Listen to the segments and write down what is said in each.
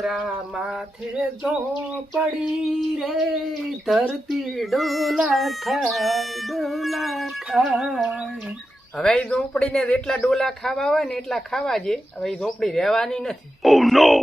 મોરા માથે જો પડી રે ધરતી ડોલા ખાય ડોલા ખાય. હવે એ ઝોપડીને જેટલા ડોલા ખાવા હોય ને એટલા ખાવા જે હવે એ ઝોપડી રહેવાની નથી.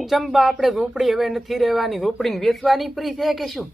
ચંબા આપણે ઝોપડી હવે નથી રહેવાની. ઝોપડીને વેચવાની પ્રી છે કે શું?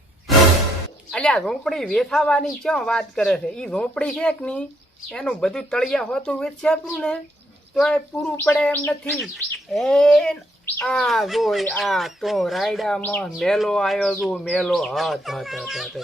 અલ્યા ઝોપડી વેચાવાની ક્યાં વાત કરે છે? એ ઝોપડી છે કે નહીં? એનું બધું તળિયા હોતું વેચશે આપણું ને? તો એ પૂરું પડે એમ નથી. એ આ જોઈ, આ તો રાયડામાં મેલો આવ્યો છું, મેલો હત હત હત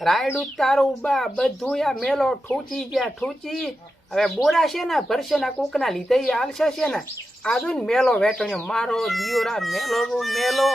રાયડું તારું બા, બધું આ મેલો ઠૂચી ગયા, ઠૂચી. હવે બોરા છે ને, ભરશે ને કોકના લીધે આલશે છે ને. આજુ ને મેલો વેટણ્યો, મારો દિયોરા મેલો મેલો.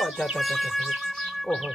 ઓહો.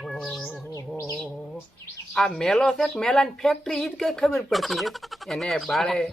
આ મેલો છે મેલાની ફેક્ટરી ઈ કઈ ખબર પડતી એને બાળે,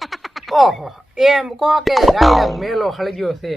ઓહો, એમ કહો કે રાયડા મેલો હળગ્યો છે.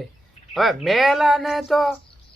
હવે મેલાને તો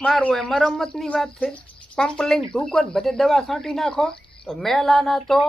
મારું એ મરમ્મતની વાત છે. પંપ લઈને ને બધે દવા છાંટી નાખો. તો મેલાના તો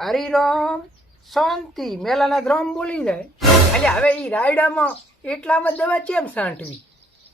હરિરામ શાંતિ, મેલાના દ્રમ બોલી જાય. એટલે હવે એ રાયડામાં એટલામાં દવા કેમ છાંટવી?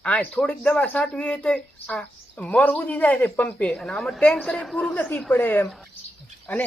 આ થોડીક દવા છાંટવી હોય તો આ મોર ઉજી જાય છે પંપે. અને આમાં ટેન્કરે પૂરું નથી પડે એમ. અને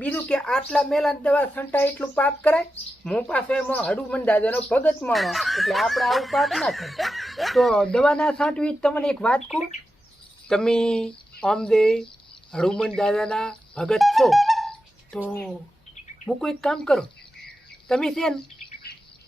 બીજું કે આટલા મેલાની દવા છંટાય એટલું પાપ કરાય? હું પાસે એમાં હડુમન દાદાનો ભગત માણો. એટલે આપણે આવું પાપ ના થાય. તો દવા ના છાંટવી તમને એક વાત કહું? તમે આમદે હડુમન દાદાના ભગત છો, તો મૂકું એક કામ કરો. તમે છે ને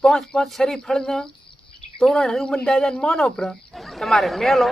પાંચ પાંચ શરીફળનો તોરણ હનુમાન દાદાને માનો પ્ર તમારે મેલો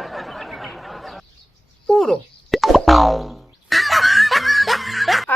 પૂરો.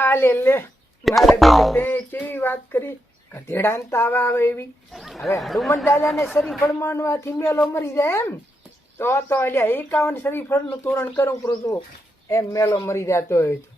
આ લે લે મારે કેવી વાત કરી? ગધેડાને તાવ આવે એવી. હવે હનુમાન દાદાને શરીફળ માનવાથી મેલો મરી જાય એમ. તો તો અલ્યા એકાવન શરીફળનું તોરણ કરું પૂરું એમ મેલો મરી જતો હોય તો.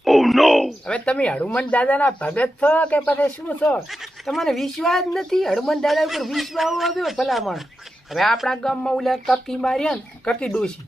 હવે તમે હનુમાન દાદાના ભગત છો કે પછી શું છો? તમને વિશ્વાસ નથી? હનુમાન દાદા ઉપર વિશ્વાસ આવ્યો ભલામણ. હવે આપણા ગામમાં ઓલા કકી માર્યા ને કકી ડોસી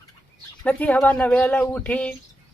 નથી હવાના વહેલા ઉઠી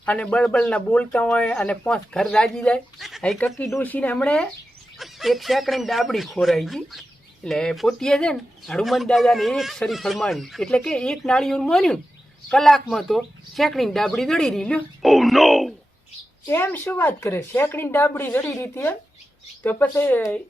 અને બળબળના બોલતા હોય અને પાંચ ઘર રાજી જાય. એ કકી ડોસીને હમણે એક સેકડીની ડાબડી ખોરાઈ ગઈ. એટલે પોતીએ છે ને હનુમાન દાદાને એક સરી ફરમાણી એટલે કે એક નાળિયું માન્યું કલાકમાં તો સેકડીની ડાબડી દડી રહી લ્યો. એમ શું વાત કરે? શેકડીની ડાબડી દળી રીતી એમ? તો પછી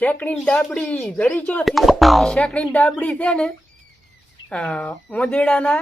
શેકડીની ડાબડી જડી ચોથી શેકડીની ડાબડી છે ને અ, ઉંદેડાના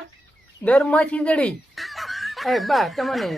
દરમાંથી જડી એ બા તમને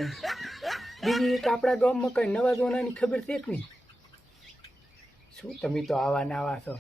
બીજી એક આપણા ગામમાં કઈ નવા જોનાની ખબર છે કે નહીં? શું તમે તો આવા નાવા છો?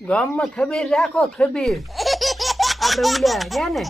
ગામમાં ખબર રાખો ખબર. આપણે ઉલ્યા રહ્યા ને?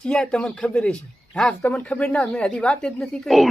ચિયા તમને ખબર છે હા તમને ખબર ના મેં હજી વાત જ નથી કરી.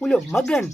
ઓલો મગન.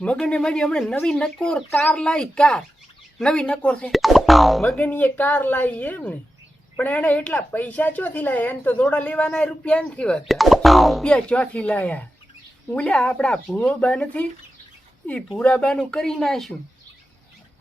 મગને મારી હમણાં નવી નકોર કાર લાવી કાર. નવી નકોર છે. મગન એ કાર લાવી એમ ને? પણ એને એટલા પૈસા ચોથી લાયા? એને તો દોડા લેવાના રૂપિયા નથી હોતા. રૂપિયા ચોથી લાયા. ઓલા આપણા ભૂરોબા નથી એ ભૂરાબાનું કરી નાખ્યું.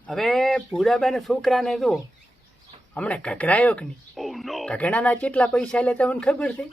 હવે ભૂરાબાના છોકરાને જો હમણાં ઘઘરાયો કે નહીં? ઘઘડાના કેટલા પૈસા લે તમને ખબર છે?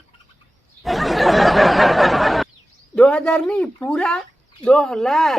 દો હજાર નહીં પૂરા દો લાખ.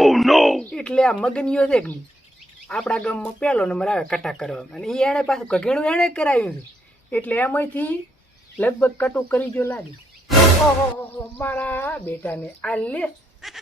એટલે આ મગનીઓ છે કે નહીં? આપણા ગામમાં પહેલો નંબર આવે કટા કરવામાં અને એ એણે પાછું ઘઘેણું એણે કરાવ્યું છે. એટલે એમાંથી લગભગ કટું કરી જો લાગે. ઓહો મારા બેટાને આ લે.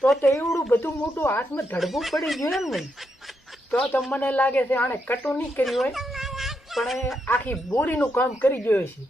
તો તો એવડું બધું મોટું હાથમાં ધડબું પડી ગયું એમ નહીં તો તો મને લાગે છે આણે કટું નહીં કર્યું હોય. પણ આખી બોરીનું કામ કરી ગયો છે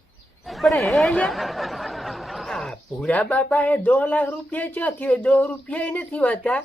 પણ હે અહીંયા આ પૂરા બાપાએ દોઢ લાખ રૂપિયા ચોથી હોય, દો રૂપિયા નથી હોતા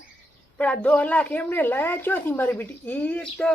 પણ આ દો લાખ એમને લાયા ચોથી મારી બેટી. એ તો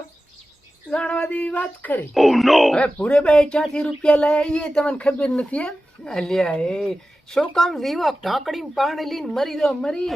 જાણવા દેવી વાત ખરી હવે ભૂરેભાઈ ક્યાંથી રૂપિયા લાયા એ તમને ખબર નથી એમ? અલ્યા એ શું કામ જીવા ઢાંકડી પાણી લઈને મરી દો મરી?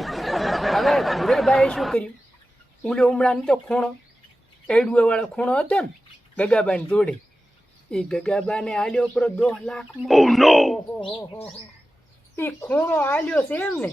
હવે ભૂરેભાઈએ શું કર્યું? ઉલે ઉમળાને તો ખૂણો એડુએવાળો ખૂણો હતો ને ગગાબાને જોડે. એ ગગાબાને આલ્યો પર દોઢ લાખ. એ ખૂણો આલ્યો છે એમ ને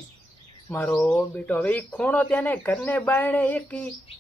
મારો બેટો, હવે એ ખૂણો તેને ઘરને બાયણે એક.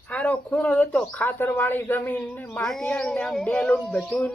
સારો ખૂણો હતો, ખાતરવાળી જમીન ને માટીયાળ ને આમ ડેલું બધું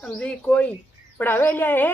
સમજી કોઈ. પણ હવે લ્યા હે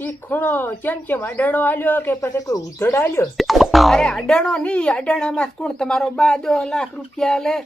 એ ખૂણો કેમ કેમ અડાણો આલ્યો કે પછી કોઈ ઉધડ આલ્યો? અરે અડાણો નહીં અડાણામાં કોણ તમારો બા દો લાખ રૂપિયા લે?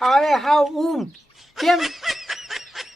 હવે હાવ ઊમ કેમ?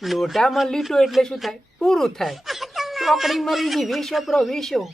લોઢામાં લીટો એટલે શું થાય? પૂરું થાય. ચોકડી મરી ગઈ, વેસો પ્રો વેસો.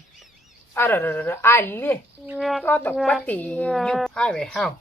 અરે આ લે. તો તો પતી ગયું. આવે હાવ.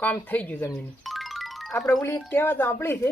કામ થઈ ગયું જમીન. આપણે ઓલી એક કહેવત સાંભળી છે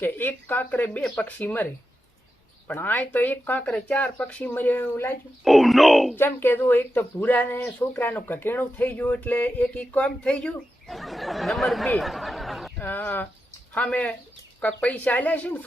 કે એક કાંકરે બે પક્ષી મરે. પણ આ તો એક કાંકરે ચાર પક્ષી મર્યા એવું લાગ્યું. જેમ કે જો એક તો ભૂરાને છોકરાનું કકેણું થઈ ગયું એટલે એક ઈ કામ થઈ ગયું. નંબર બે સામે પૈસા આલ્યા છે ને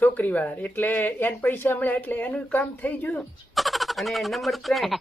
છોકરી વાળા એટલે એને પૈસા મળ્યા એટલે એનું કામ થઈ ગયું. અને નંબર ત્રણ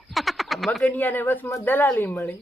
મગનિયાને વસમાં દલાલી મળી.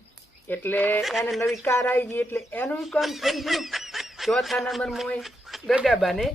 એટલે એને નવી કાર આવી ગઈ એટલે એનું કામ થઈ ગયું. ચોથા નંબરમાં એ ગગાબાને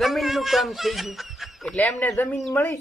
જમીનનું કામ થઈ ગયું. એટલે એમને જમીન મળી.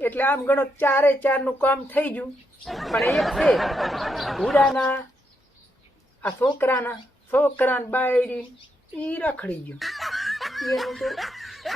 એટલે આમ ગણો ચારે ચારનું કામ થઈ ગયું. પણ એક છે, ભૂરાના, આ છોકરાના, છોકરાને બાયડી ઈ રખડી ગયું. એનું તો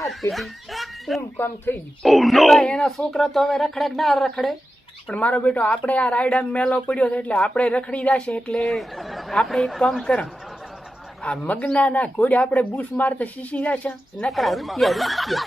આ પેઢી એમ કામ થઈ ગયું એના છોકરા તો હવે રખડે કે ના રખડે? પણ મારો બેટો આપણે આ રાયડા મેલો પડ્યો છે એટલે આપણે રખડી જશે એટલે આપણે એક કામ કરા આ મગનાના ઘોડે આપણે બૂસ મારતા શીશી જશે. નકરા રૂપિયા રૂપિયા.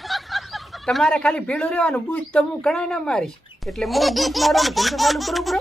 તમારે ખાલી ભેળું રહેવાનું બૂસ તો હું ઘણા ના મારીશ. એટલે હું બૂસ મારવાનું ધંધો ચાલુ કરું એટલે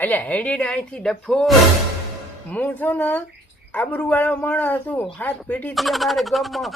એટલે હેડીને અહીંથી ડફો. હું છું ને આબરૂવાળો માણસ હતું. હાથ પેઢીથી અમારે ગામમાં.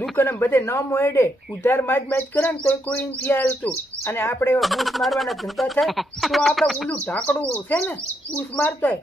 દુકાને બધે ન એડે. ઉધાર માજ માજ કરે ને તોય કોઈ નથી હાલતું. અને આપણે એવા બૂસ મારવાના ધંધા થાય તો આપણે ઓલું ઢાંકડું છે ને, બૂસ મારતા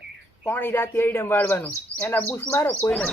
પાણી રાતે એડમ વાળવાનું. એના બૂસ મારો કોઈને.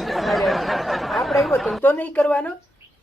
આપણે એવો ધંધો નહીં કરવાનો.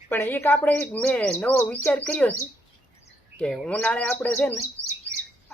પણ એક આપણે એક મેં નવો વિચાર કર્યો છે કે ઉનાળે આપણે છે ને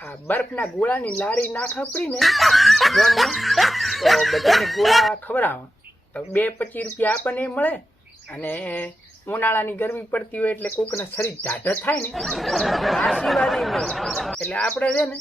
આ બરફના ગોળાની લારી ના ખપડીને તો બધાને ગોળા ખવડાવો. તો બે પચીસ રૂપિયા આપણને મળે. અને ઉનાળાની ગરમી પડતી હોય એટલે કોકના શરીર ઢાઢ થાય ને. આશીર્વાદ એટલે આપણે છે ને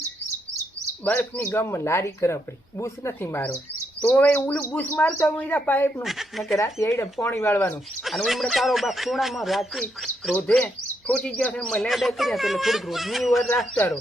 બરફની ગમ લારી કરવા બૂસ નથી મારવા તો હવે ઓલું બૂસ મારતા હોય પાઇપનું. નકે રાતે એડે પાણી વાળવાનું. અને ઉમરે તારો બા ખૂણામાં રાતે રોધે, ખોટી ગયા છે લેડે કર્યા એટલે થોડીક રોજની વર રાખતા રહો.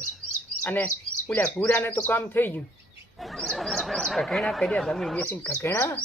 અને ઓલા ભૂરાને તો કામ થઈ ગયું. કઘેણા કર્યા તમે બેસીને કઘેણા